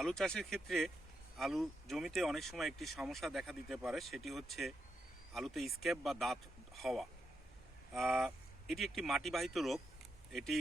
আলু চাষের ক্ষেত্রে আলু জমিতে অনেক সময় একটি সমস্যা দেখা দিতে পারে, সেটি হচ্ছে আলুতে স্ক্যাব বা দাঁত হওয়া। এটি একটি মাটিবাহিত রোগ। এটি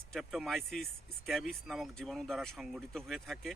স্টেপটোমাইসিস স্ক্যাবিস নামক জীবাণু দ্বারা সংগঠিত হয়ে থাকে।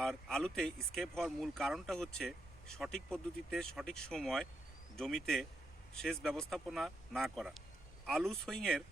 আর আলুতে স্কেপ হওয়ার মূল কারণটা হচ্ছে সঠিক পদ্ধতিতে, সঠিক সময় জমিতে সেচ ব্যবস্থাপনা না করা। আলু সুইংয়ের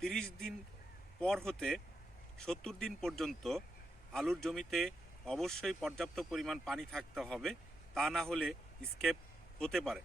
তিরিশ দিন পর হতে সত্তর দিন পর্যন্ত আলুর জমিতে অবশ্যই পর্যাপ্ত পরিমাণ পানি থাকতে হবে, তা না হলে স্কেপ হতে পারে।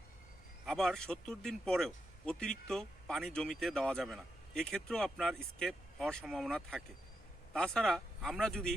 আবার সত্তর দিন পরেও অতিরিক্ত পানি জমিতে দেওয়া যাবে না। এক্ষেত্রেও আপনার স্কেপ হওয়ার সম্ভাবনা থাকে। তাছাড়া আমরা যদি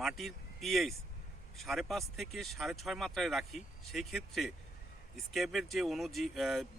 মাটির পিএইচ সাড়ে পাঁচ থেকে সাড়ে ছয় মাত্রায় রাখি সেই ক্ষেত্রে স্ক্যাবের যে অনুজী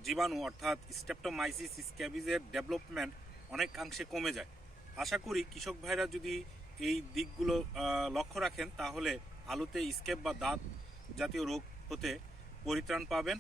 জীবাণু, অর্থাৎ স্টেপটোমাইসিস স্ক্যাবিজের ডেভেলপমেন্ট অনেকাংশে কমে যায়। আশা করি কৃষক ভাইরা যদি এই দিকগুলো লক্ষ্য রাখেন, তাহলে আলুতে স্কেপ বা দাঁত জাতীয় রোগ হতে পরিত্রাণ পাবেন।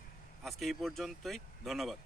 আজকে এই পর্যন্তই, ধন্যবাদ।